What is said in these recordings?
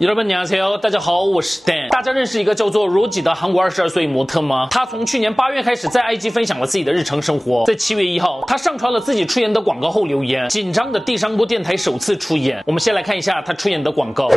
여러분안녕하세요大家好，我是 Dan。大家认识一个叫做 Roji 的韩国二十二岁模特吗？他从去年八月开始在 IG 分享了自己的日常生活。在七月一号，他上传了自己出演的广告后留言，紧张的地上播电台首次出演。我们先来看一下他出演的广告。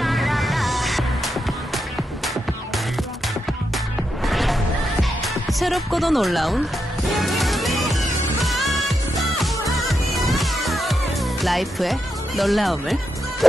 새롭고도 놀라운 라이프의 놀라움을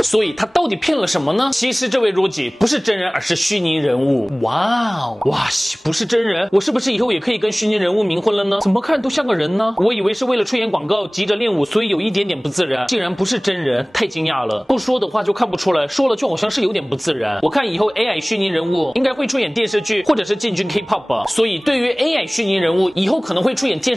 所以他到底骗了什么呢？其实这位 Roji 不是真人，而是虚拟人物。哇哦，哇西，不是真人，我是不是以后也可以跟虚拟人物冥婚了呢？怎么看都像个人呢？我以为是为了出演广告急着练舞，所以有一点点不自然，竟然不是真人，太惊讶了。不说的话就看不出来，说了就好像是有点不自然。我看以后 AI 虚拟人物应该会出演电视剧，或者是进军 K-pop 吧。所以对于 AI 虚拟人物以后可能会出演电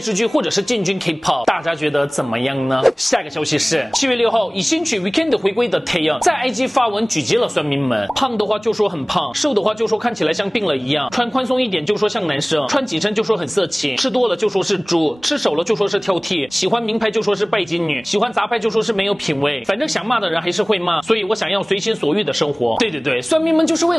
视剧或者是进军 K-pop，大家觉得怎么样呢？下一个消息是七月六号以新曲 Weekend 回归的太阳在 IG 发文狙击了酸民们，胖的话就说很胖，瘦的话就说看起来像病了一样，穿宽松一点就说像男生，穿紧身就说很色情，吃多了就说是猪，吃少了就说是挑剔，喜欢名牌就说是拜金女，喜欢杂牌就说是没有品味，反正想骂的人还是会骂，所以我想要随心所欲的生活。对对对，酸民们就是为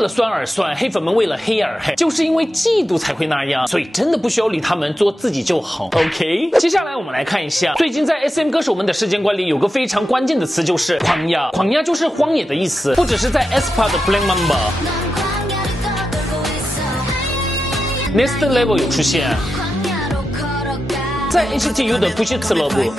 了酸而酸，黑粉们为了黑而黑，就是因为嫉妒才会那样，所以真的不需要理他们，做自己就好。OK，接下来我们来看一下，最近在 SM 歌手们的世界观里有个非常关键的词就是狂呀，狂野就是荒野的意思，不只是在 ESPA 的 Black Mamba，Next Level 有出现，在 HTU 的 Push It Love。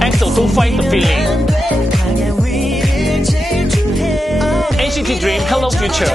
EXO So Fight the Feeling NCT Dream Hello Future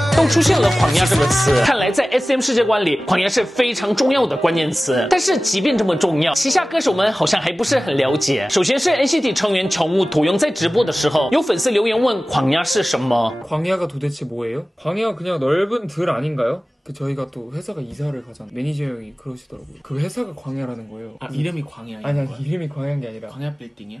都出现了“狂野”这个词，看来在 SM 世界观里，狂野是非常重要的关键词。但是即便这么重要，旗下歌手们好像还不是很了解。首先是 NCT 成员乔木土庸在直播的时候，有粉丝留言问“狂野”是什么？ 광야가 도대체 뭐예요? 광야가 그냥 넓은 들 아닌가요? 그 저희가 또 회사가 이사를 가잖아요. 매니저 형이 그러시더라고요. 그 회사가 광야라는 거예요. 아 이름이 광야 아니 아니 이름이 광야인 게 아니라 광야 빌딩이야?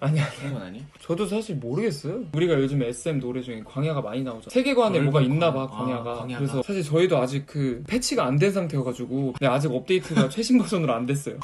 아니 아니 그런 건 아니야? 저도 사실 모르겠어요. 우리가 요즘 SM 노래 중에 광야가 많이 나오죠. 세계관에 넓은 뭐가 있나 봐 광야. 광야가. 아, 광야가. 그래서 사실 저희도 아직 그 패치가 안 된 상태여가지고 네, 아직 업데이트가 최신 버전으로 안 됐어요.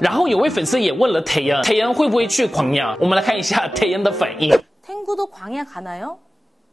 然后有位粉丝也问了 태연，태연会不会去狂野？我们来看一下 태연 的反应。 탱구도 광야 가나요?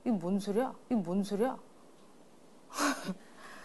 이게 뭔 소리야? 이게 뭔 소리야?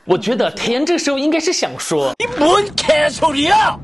我觉得田这时候应该是想说：“你滚看，臭你啊！”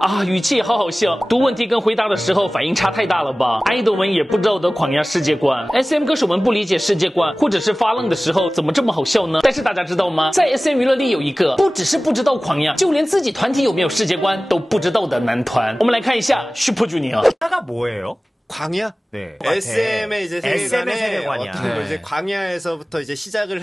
啊，语气也好好笑。读问题跟回答的时候反应差太大了吧？爱豆们也不知道的狂压世界观，S M 歌手们不理解世界观，或者是发愣的时候怎么这么好笑呢？但是大家知道吗？在 S M 娱乐里有一个不只是不知道狂压，就连自己团体有没有世界观都不知道的男团。我们来看一下 Super Junior。不会哦。 광야? 네. SM의 이제 SM의 세계관에 세계관이야. 어떤 거 네. 이제 광야에서부터 이제 시작을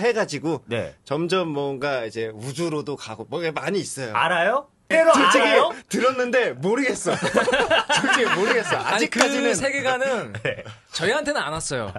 해가지고 네. 점점 뭔가 이제 우주로도 가고 뭐가 많이 있어요. 알아요? 때로 솔직히 알아요? 들었는데 모르겠어. 솔직히 모르겠어. 아니 아직까지는 그 세계관은 저희한테는 안 왔어요.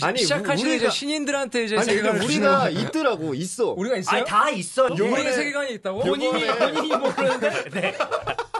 아니, 시작하시는 우리가- 이제 신인들한테 이제 아니 세계관을 우리가. 있더라고 있어. 우리가 있어요? 아니 다 있어. 우리 요번에- 세계관이 있다고? 본인이 본인이 모르는데? 네.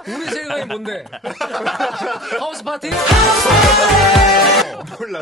우리 세계관이 뭔데? 하우스 파티?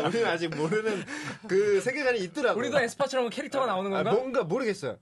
몰라. 우리는 아직 모르는 그 세계관이 있더라고. 우리도 에스파처럼 캐릭터가 나오는 아, 건가? 뭔가 모르겠어요.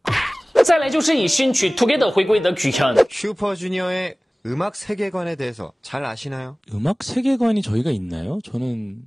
再来就是以新曲 Together 回归的규현。 슈퍼주니어의 음악 세계관에 대해서 잘 아시나요? 음악 세계관이 저희가 있나요? 저는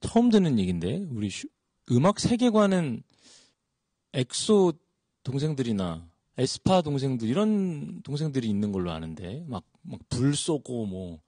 처음 듣는 얘긴데 우리 슈- 음악 세계관은 엑소 동생들이나 에스파 동생들 이런 동생들이 있는 걸로 아는데 막 막 불 쏘고 뭐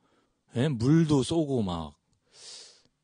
예? 물도 쏘고 막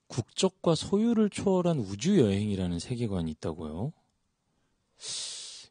국적과 소유를 초월한 우주 여행이라는 세계관이 있다고요?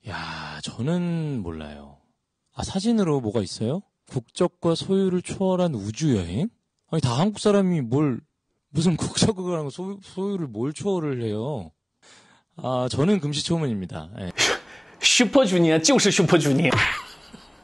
야, 저는 몰라요. 아, 사진으로 뭐가 있어요? 국적과 소유를 초월한 우주 여행? 아니, 다 한국 사람이 뭘, 무슨 국적이랑 소유, 소유를 뭘 초월을 해요? 아, 저는 금시초문입니다. 예. Super Junior 就是 Super Junior。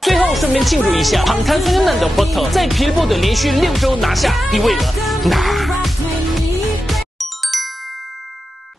最后顺便庆祝一下，방탄소년단的 Butter 在 Billboard 连续六周拿下一位了。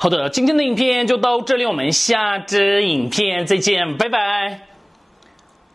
好的，今天的影片就到这里，我们下支影片再见，拜拜。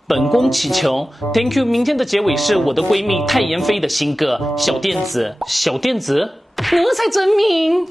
本宫祈求，Thank you。明天的结尾是我的闺蜜太妍霏的新歌《小电子》，小电子，我才真明。